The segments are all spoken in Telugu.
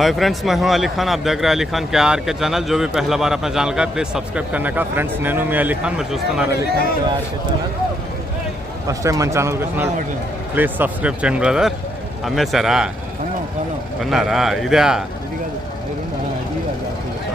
हाय फ्रेंड्स मैं हूं अली खान। आप देख रहे हैं अली खान के आर के चैनल। जो भी पहला बार अपना चैनल का प्लीज़ सब्सक्राइब करने का। फ्रेंड्स नैनू मैं अली खान मैं చూస్తున్నారు అలీ ఖాన్ के आर के चैनल। ఫస్ట్ టైం మన ఛానల్కి వచ్చినాడు ప్లీజ్ సబ్స్క్రైబ్ చేయండి బ్రదర్ అమ్మేశారా కొన్నారా ఇదే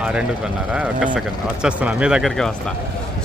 ఆ రెండు కొన్నారా ఒక్క సెకండ్ వచ్చేస్తున్నా మీ దగ్గరికి వస్తా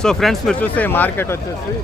సో ఫ్రెండ్స్ మీరు చూస్తే మార్కెట్ వచ్చేసి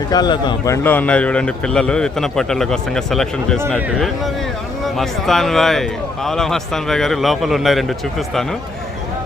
నికాలేద్దాం బండిలో ఉన్నాయి చూడండి పిల్లలు విత్తన పొట్టల కోసంగా సెలెక్షన్ చేసినట్టువి మస్తాన్ భాయ్ పావలా మస్తాన్ భాయ్ గారు లోపల ఉన్నాయి రెండు చూపిస్తాను.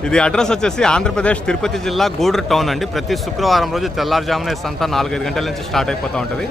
ఇది అడ్రస్ వచ్చేసి ఆంధ్రప్రదేశ్ తిరుపతి జిల్లా గూడూరు టౌన్ అండి. ప్రతి శుక్రవారం రోజు తెల్లారుజామున సంత నాలుగైదు గంటల నుంచి స్టార్ట్ అయిపోతూ ఉంటుంది.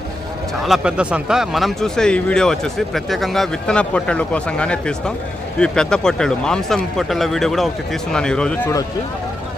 చాలా పెద్ద సంత. మనం చూసే ఈ వీడియో వచ్చేసి ప్రత్యేకంగా విత్తన పొట్టెళ్ళు కోసంగానే తీస్తాం. ఇవి పెద్ద పొట్టెళ్ళు మాంసం పొట్టెళ్ళ వీడియో కూడా ఒకటి తీస్తున్నాను ఈరోజు చూడొచ్చు.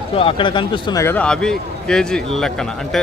సో అక్కడ కనిపిస్తున్నాయి కదా అవి కేజీ లెక్కన. అంటే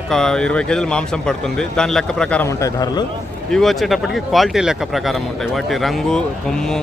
ఒక ఇరవై కేజీలు మాంసం పడుతుంది. దాని లెక్క ప్రకారం ఉంటాయి ధరలు. ఇవి వచ్చేటప్పటికి క్వాలిటీ లెక్క ప్రకారం ఉంటాయి. వాటి రంగు కొమ్ము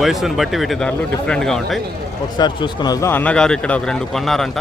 వయసును బట్టి వీటి ధరలు డిఫరెంట్గా ఉంటాయి. ఒకసారి చూసుకుని వద్దాం. అన్నగారు ఇక్కడ ఒక రెండు కొన్నారంట.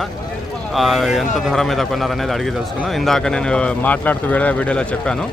ఎంత ధర మీద కొన్నారనేది అడిగి తెలుసుకుందాం. ఇందాక నేను మాట్లాడుతూ వీడియో వీడియోలో చెప్పాను.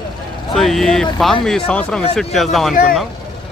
సో ఈ ఫామ్ ఈ సంవత్సరం విజిట్ చేద్దాం అనుకున్నాం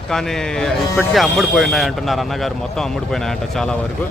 కానీ ఇప్పటికే అమ్ముడిపోయి ఉన్నాయి అంటున్నారు అన్నగారు. మొత్తం అమ్ముడిపోయినాయంట చాలా వరకు.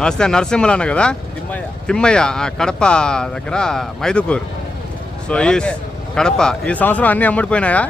నమస్తే నరసింహలు అన్న కదా? తిమ్మయ్య. కడప దగ్గర మైదుకూర్. సో ఈ కడప. ఈ సంవత్సరం అన్ని అమ్ముడిపోయినాయా?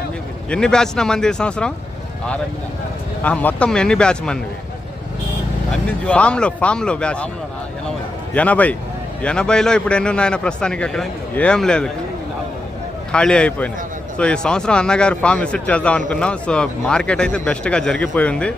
ఎన్ని బ్యాచ్ నా మంది ఈ సంవత్సరం? మొత్తం ఎన్ని బ్యాచ్ మంది ఫామ్లో ఫామ్లో బ్యాచ్. ఎనభై. ఎనభైలో ఇప్పుడు ఎన్ని ఉన్నాయన్న ప్రస్తుతానికి అక్కడ ఏం లేదు. ఖాళీ అయిపోయినాయి. సో ఈ సంవత్సరం అన్నగారు ఫామ్ విజిట్ చేద్దాం అనుకున్నాం. సో మార్కెట్ అయితే బెస్ట్గా జరిగిపోయి ఉంది.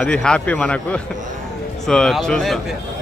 అది హ్యాపీ మనకు. సో చూద్దాం.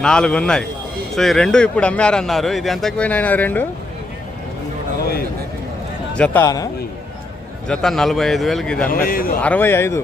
నాలుగు ఉన్నాయి సో ఈ రెండు ఇప్పుడు అమ్మారన్నారు. ఇది ఎంతకు పోయినాయి రెండు? జతానా జత నలభై ఐదు వేలకి ఇది అమ్మే అరవై ఐదు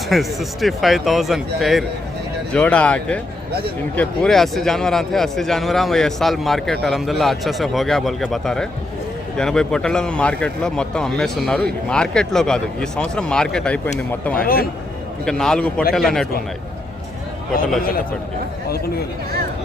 सिक्सटी फाइव थाउजेंड पेयर जोड़ा आके इनके पूरे अस्सी जानवर थे अस्सी जानवर वो ये साल మార్కెట్ अलहमदिल्ला अच्छा से हो गया बोल के बता रहे ఎనభై పొట్టలను మార్కెట్లో మొత్తం అమ్మేస్తున్నారు ఈ మార్కెట్లో కాదు ఈ సంవత్సరం మార్కెట్ అయిపోయింది మొత్తం అయింది ఇంకా నాలుగు పొట్టలు అనేవి ఉన్నాయి పొట్టలు వచ్చేటప్పటికి పదకొండు వేలు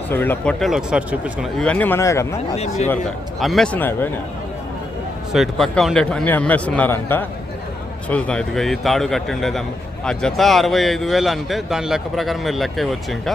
సో వీళ్ళ పొట్టలు ఒకసారి చూపించుకున్నాం ఇవన్నీ మనమే కదా చివరిదా అమ్మేస్తున్నాయి ఇవన్నీ సో ఇటు పక్క ఉండేటివన్నీ అమ్మేస్తున్నారంట. చూద్దాం ఇదిగో ఈ తాడు కట్టి ఉండేది ఆ జత అరవై ఐదు వేలు అంటే దాని లెక్క ప్రకారం మీరు లెక్క ఇవ్వచ్చు ఇంకా.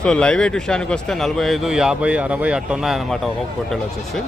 సో లైవ్ ఎయిట్ విషయానికి వస్తే నలభై ఐదు యాభై అరవై అట్టున్నాయన్నమాట ఒక్కొక్క పొట్టేలు వచ్చేసి.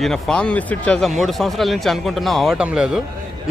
ఈయన ఫామ్ విజిట్ చేద్దాం. మూడు సంవత్సరాల నుంచి అనుకుంటున్నాం అవటం లేదు.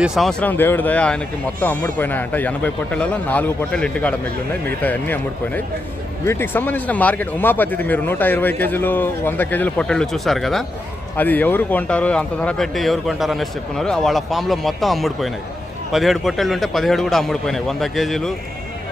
ఈ సంవత్సరం దేవుడి దయ ఆయనకి మొత్తం అమ్ముడిపోయినాయంట. ఎనభై పొట్టెలలో నాలుగు పొట్టెలు ఇంటికాడ మిగిలి ఉన్నాయి మిగతా అన్నీ అమ్ముడిపోయినాయి. వీటికి సంబంధించిన మార్కెట్ ఉమాపతిది మీరు నూట ఇరవై కేజీలు వంద కేజీలు పొట్టెళ్ళు చూసారు కదా. అది ఎవరు కొంటారు అంత ధర పెట్టి ఎవరు కొంటారు అనేసి చెప్పున్నారు వాళ్ళ ఫామ్లో మొత్తం అమ్ముడిపోయినాయి. పదిహేడు పొట్టెళ్ళు ఉంటే పదిహేడు కూడా అమ్ముడిపోయినాయి. వంద కేజీలు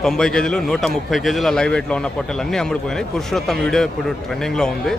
తొంభై కేజీలు నూట ముప్పై కేజీల లైవ్ వెయిట్లో ఉన్న పొట్టెలు అన్నీ అమ్ముడిపోయినాయి. పురుషోత్తం వీడియో ఇప్పుడు ట్రెండింగ్లో ఉంది.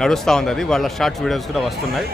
నడుస్తూ ఉంది అది. వాళ్ళ షార్ట్స్ వీడియోస్ కూడా వస్తున్నాయి.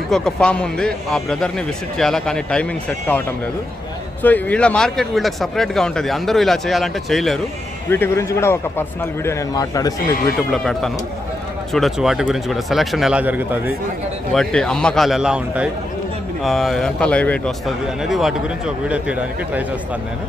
ఇంకొక ఫామ్ ఉంది. ఆ బ్రదర్ని విజిట్ చేయాలా కానీ టైమింగ్ సెట్ కావటం లేదు. సో వీళ్ళ మార్కెట్ వీళ్ళకి సపరేట్గా ఉంటుంది. అందరూ ఇలా చేయాలంటే చేయలేరు. వీటి గురించి కూడా ఒక పర్సనల్ వీడియో నేను మాట్లాడిస్తూ మీకు యూట్యూబ్లో పెడతాను. చూడొచ్చు వాటి గురించి కూడా సెలక్షన్ ఎలా జరుగుతుంది వాటి అమ్మకాలు ఎలా ఉంటాయి ఆ, ఎంత లైవ్ వెయిట్ వస్తుంది అనేది వాటి గురించి ఒక వీడియో తీయడానికి ట్రై చేస్తాను నేను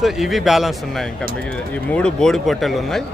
సో ఇవి బ్యాలెన్స్ ఉన్నాయి ఇంకా మిగిలిన ఈ మూడు బోడి పొట్టెలు ఉన్నాయి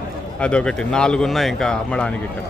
అదొకటి నాలుగు ఉన్నాయి ఇంకా అమ్మడానికి ఇక్కడ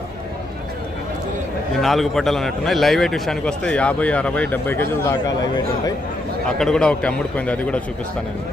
ఈ నాలుగు పొట్టలు అన్నట్టున్నాయి లైవ్ వెయిట్ విషయానికి వస్తే యాభై అరవై డెబ్బై కేజీల దాకా లైవ్ వెయిట్ ఉంటాయి అక్కడ కూడా ఒకటి అమ్ముడిపోయింది అది కూడా చూపిస్తాను నేను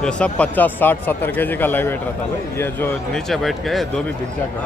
ये सब पचास साठ सत्तर के जी का लाइव वेट रहता है ये जो नीचे बैठ के दो भी बिक जाता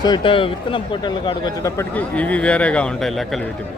సో ఇట విత్తనం పొట్టెళ్ళ కాడికి వచ్చేటప్పటికి ఇవి వేరేగా ఉంటాయి లెక్కలు వీటివి.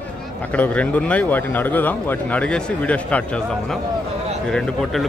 అక్కడ ఒక రెండు ఉన్నాయి వాటిని అడుగుదాం వాటిని అడిగేసి వీడియో స్టార్ట్ చేద్దాం మనం. ఈ రెండు పొట్టెళ్ళు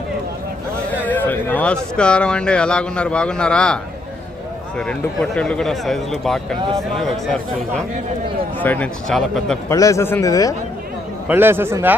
నమస్కారం అండి ఎలాగున్నారు బాగున్నారా? సో రెండు పొట్టెళ్ళు కూడా సైజులు బాగా కనిపిస్తున్నాయి ఒకసారి చూద్దాం. సైడ్ నుంచి చాలా పెద్ద పళ్ళు వేసేసింది ఇది. పళ్ళు వేసేసిందా?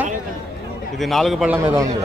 ఇది నాలుగు పళ్ళ మీద ఉంది.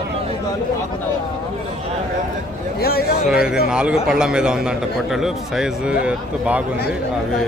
సో ఇది నాలుగు పళ్ళ మీద ఉందంట పొట్టలు. సైజు ఎత్తు బాగుంది. అవి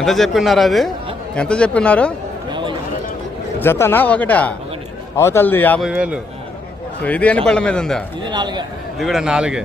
ఎంత చెప్పినారు అది? ఎంత చెప్పినారు? జతనా ఒకటా? అవతలది యాభై వేలు. సో ఇది ఎన్ని పళ్ళ మీద ఉందా? ఇది నాలుగే. ఇది కూడా నాలుగే.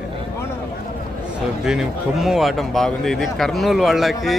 సో దీని కొమ్ము వాడటం బాగుంది. ఇది కర్నూలు వాళ్ళకి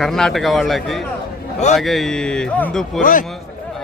కర్ణాటక వాళ్ళకి అలాగే ఈ హిందూపురం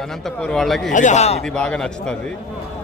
అనంతపూర్ వాళ్ళకి ఇది బాగా నచ్చుతుంది.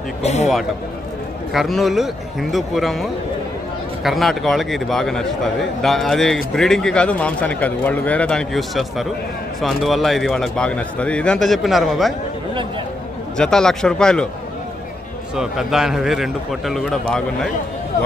ఈ కొమ్ము వాటం కర్నూలు హిందూపురము కర్ణాటక వాళ్ళకి ఇది బాగా నచ్చుతుంది. దా అది బ్రీడింగ్కి కాదు మాంసానికి కాదు. వాళ్ళు వేరే దానికి యూస్ చేస్తారు. సో అందువల్ల ఇది వాళ్ళకి బాగా నచ్చుతుంది. ఇదంతా చెప్పినారు బాబాయ్ జత లక్ష రూపాయలు. సో పెద్ద ఆయనవి రెండు పొట్టలు కూడా బాగున్నాయి.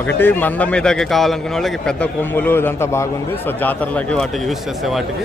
ఒకటి మంద మీదకి కావాలనుకునే వాళ్ళకి పెద్ద కొమ్ములు ఇదంతా బాగుంది. సో జాతరలకి వాటికి యూస్ చేసే వాటికి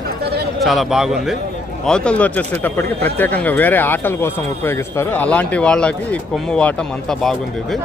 చాలా బాగుంది. అవతలది వచ్చేసేటప్పటికి ప్రత్యేకంగా వేరే ఆటల కోసం ఉపయోగిస్తారు. అలాంటి వాళ్ళకి ఈ కొమ్ము వాటం అంతా బాగుంది ఇది.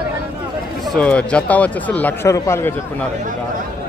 సో జత వచ్చేసి లక్ష రూపాయలుగా చెప్తున్నారండి దారం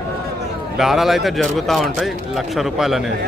దారాలు అయితే జరుగుతూ ఉంటాయి లక్ష రూపాయలు అనేది.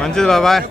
మంచిది బాబాయ్.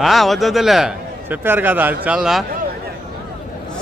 ఆ, వద్దులే. చెప్పారు కదా అది చాలా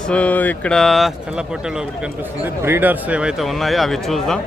సో ఇక్కడ తెల్ల పొట్టెలు ఒకటి కనిపిస్తుంది. బ్రీడర్స్ ఏవైతే ఉన్నాయో అవి చూద్దాం.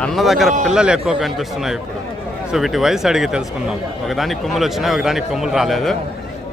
అన్న దగ్గర పిల్లలు ఎక్కువ కనిపిస్తున్నాయి ఇప్పుడు. సో వీటి వయసు అడిగి తెలుసుకుందాం. ఒకదానికి కొమ్ములు వచ్చినాయి ఒకదానికి కొమ్ములు రాలేదు.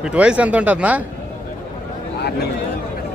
వీటి వయసు ఎంత ఉంటుందా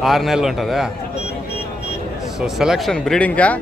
ఆరు నెలలు. ఉంటుందా? సో సెలక్షన్ బ్రీడింగ్కా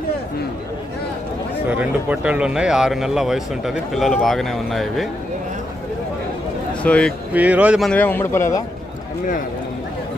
సో రెండు పొట్టేళ్ళు ఉన్నాయి ఆరు నెలల వయసు ఉంటుంది పిల్లలు బాగానే ఉన్నాయి ఇవి. సో ఈ- రోజు మనం ఏం అమ్ముడుపోలేదా?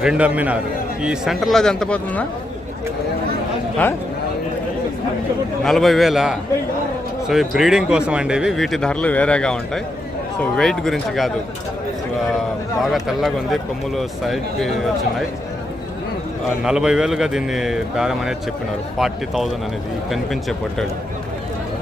రెండు అమ్మినారు. ఈ సెంటర్లో అది ఎంత పోతుందా? నలభై వేలా? సో ఈ బ్రీడింగ్ కోసం అండి ఇవి. వీటి ధరలు వేరేగా ఉంటాయి. సో వెయిట్ గురించి కాదు. బాగా తెల్లగా ఉంది. కొమ్ములు సైడ్కి వచ్చినాయి. నలభై వేలుగా దీన్ని బేరం అనేది చెప్పినారు. ఫార్టీ థౌజండ్ అనేది కనిపించే పొట్టాడు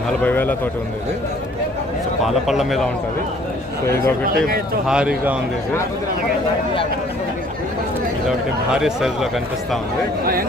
నలభై వేలతోటి ఉంది ఇది. సో పాలపళ్ళ మీద ఉంటుంది. సో ఇది ఒకటి భారీగా ఉంది ఇది. ఇది ఒకటి భారీ సైజులో కనిపిస్తూ ఉంది. ఏం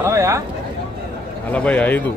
అరవయా? నలభై ఐదు.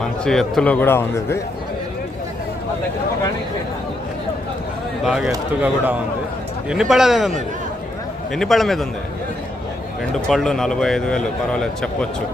మంచి ఎత్తులో కూడా ఉంది ఇది. బాగా ఎత్తుగా కూడా ఉంది. ఎన్ని పళ్ళ మీద ఉంది? ఎన్ని పళ్ళ మీద ఉంది? రెండు పళ్ళు నలభై ఐదు వేలు. పర్వాలేదు చెప్పొచ్చు.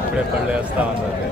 ఇప్పుడే పళ్ళు వేస్తా ఉంది. అది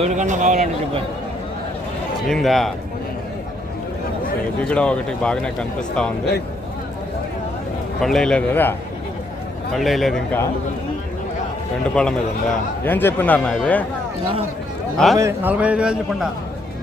ఏడు కన్నా కావాలంటే చెప్పండి ఏందా ఇది కూడా ఒకటి బాగానే కనిపిస్తూ ఉంది. పళ్ళు వేయలేదు కదా? పళ్ళు వేయలేదు ఇంకా. రెండు పళ్ళ మీద ఉందా? ఏం చెప్పినారు నా ఇది? నలభై ఐదు వేలు చెప్పండి?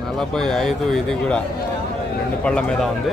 నలభై ఐదు ఇది కూడా రెండు పళ్ళ మీద ఉంది.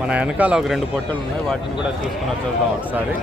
మన వెనకాల ఒక రెండు పొట్టలు ఉన్నాయి. వాటిని కూడా చూసుకుని వచ్చేద్దాం ఒకసారి.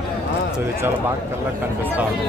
సో ఇది చాలా బాగా తెల్లగా కనిపిస్తూ ఉంది.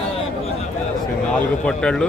సో నాలుగు పొట్టళ్ళు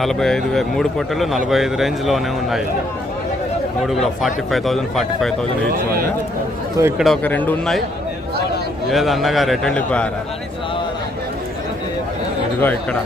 నలభై ఐదు మూడు పొట్టలు నలభై ఐదు రేంజ్లోనే ఉన్నాయి. మూడు కూడా forty five thousand forty five thousand each so ఇక్కడ ఒక రెండు ఉన్నాయి. ఏదన్నగా రేట్ వెళ్ళిపోయారా ఇదిగో ఇక్కడ.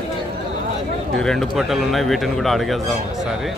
ఈ రెండు పొట్టలు ఉన్నాయి వీటిని కూడా అడిగేద్దాం ఒకసారి.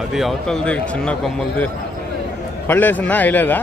అది అవతలది చిన్న కొమ్ములది. పళ్ళు అయ్యలేదా వేయలేదా?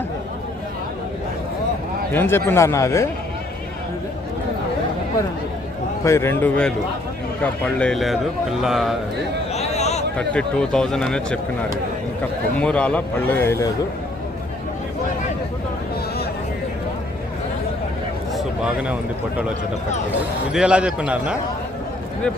ఏం చెప్పినారు అది? ముప్పై రెండు వేలు. ఇంకా పళ్ళు వేయలేదు పిల్ల అది. థర్టీ టూ థౌజండ్ అనేది చెప్పినారు. ఇంకా కొమ్ము రాలా పళ్ళు వేయలేదు సో బాగానే ఉంది పొట్టలు వచ్చేటప్పటికి. ఇది ఎలా చెప్పినారనా ఇదే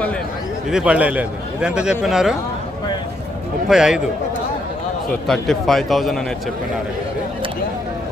పల్లె. ఇది ఎంత చెప్పినారు? ముప్పై ఐదు. సో థర్టీ ఫైవ్ థౌజండ్ అనేది చెప్పినారు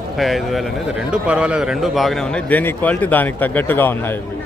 ముప్పై ఐదు వేలు అనేది రెండు పర్వాలేదు రెండు బాగానే ఉన్నాయి. దేని క్వాలిటీ దానికి తగ్గట్టుగా ఉన్నాయి ఇవి.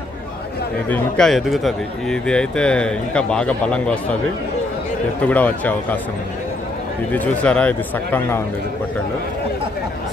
ఇది ఇంకా ఎదుగుతుంది. ఇది అయితే ఇంకా బాగా బలంగా వస్తుంది. ఎత్తు కూడా వచ్చే అవకాశం ఉంది. ఇది చూసారా? ఇది సక్కంగా ఉంది ఇది పొట్టళ్ళు.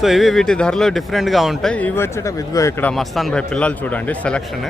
సో ఇవి వీటి ధరలు డిఫరెంట్గా ఉంటాయి. ఇవి వచ్చేటప్పుడు ఇదిగో ఇక్కడ మస్తాన్ భాయ్ పిల్లలు చూడండి సెలక్షన్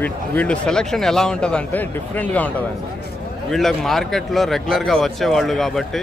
వీ- వీళ్ళు సెలక్షన్ ఎలా ఉంటుందంటే డిఫరెంట్గా ఉంటుందండి. వీళ్ళకి మార్కెట్లో రెగ్యులర్గా వచ్చేవాళ్ళు కాబట్టి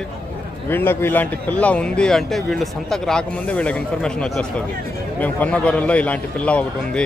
వీళ్ళకు ఇలాంటి పిల్ల ఉంది అంటే వీళ్ళు సంతకు రాకముందే వీళ్ళకి ఇన్ఫర్మేషన్ వచ్చేస్తుంది. మేము కొన్న గొర్రెల్లో ఇలాంటి పిల్ల ఒకటి ఉంది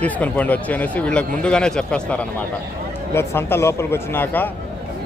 తీసుకొని పోండి వచ్చి అనేసి వీళ్ళకి ముందుగానే చెప్పేస్తారనమాట లేదా సంత లోపలికి వచ్చినాక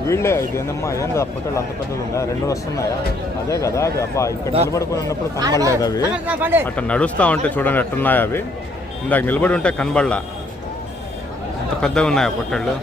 వీళ్ళే ఇది ఏందమ్మా ఏంది ఆ అంత పెద్దది ఉందా? రెండు వస్తున్నాయా? అదే కదా అది అబ్బా ఇక్కడ నిలబడుకుని ఉన్నప్పుడు కనబడలేదు అవి. అట్లా నడుస్తూ ఉంటే చూడండి ఎట్టున్నాయి అవి. ఇందాక నిలబడి ఉంటే కనబడలా. అంత పెద్దగా ఉన్నాయి ఆ పొట్టళ్ళు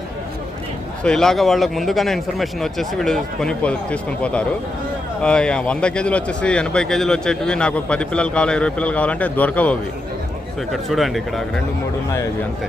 సో ఇలాగ వాళ్ళకి ముందుగానే ఇన్ఫర్మేషన్ వచ్చేసి వీళ్ళు కొని తీసుకొని పోతారు. వంద కేజీలు వచ్చేసి ఎనభై కేజీలు వచ్చేటివి నాకు పది పిల్లలు కావాలి ఇరవై పిల్లలు కావాలంటే దొరకవు అవి. సో ఇక్కడ చూడండి ఇక్కడ రెండు మూడు ఉన్నాయి అవి అంతే.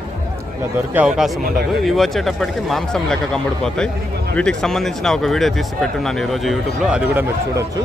ఇలా దొరికే అవకాశం ఉండదు. ఇవి వచ్చేటప్పటికి మాంసం లెక్క కమ్ముడిపోతాయి. వీటికి సంబంధించిన ఒక వీడియో తీసి పెట్టున్నాను ఈరోజు యూట్యూబ్లో. అది కూడా మీరు చూడొచ్చు.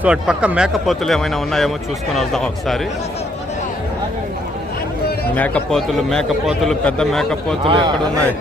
సో అటు పక్క మేకపోతులు ఏమైనా ఉన్నాయేమో చూసుకొని వద్దాం ఒకసారి. మేకపోతులు మేకపోతులు పెద్ద మేకపోతులు ఎక్కడ ఉన్నాయి?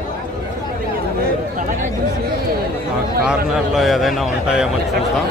ఆ కార్నర్లో ఏదైనా ఉంటాయేమో చూద్దాం.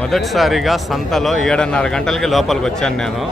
మొదటిసారిగా సంతలో ఏడున్నర గంటలకి లోపలికి వచ్చాను నేను.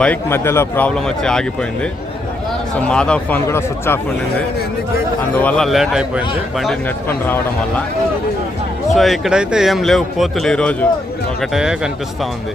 బైక్ మధ్యలో ప్రాబ్లం వచ్చి ఆగిపోయింది. సో మాధవ్ ఫోన్ కూడా స్విచ్ ఆఫ్ ఉండింది. అందువల్ల లేట్ అయిపోయింది. బండి నెట్టుకొని రావడం వల్ల. సో ఇక్కడైతే ఏం లేవు పోతులు ఈరోజు. ఒకటే కనిపిస్తూ ఉంది.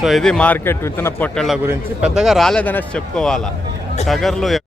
సో ఇది మార్కెట్ విత్తన పొట్టళ్ళ గురించి. పెద్దగా రాలేదనేసి చెప్పుకోవాలా. టగర్లు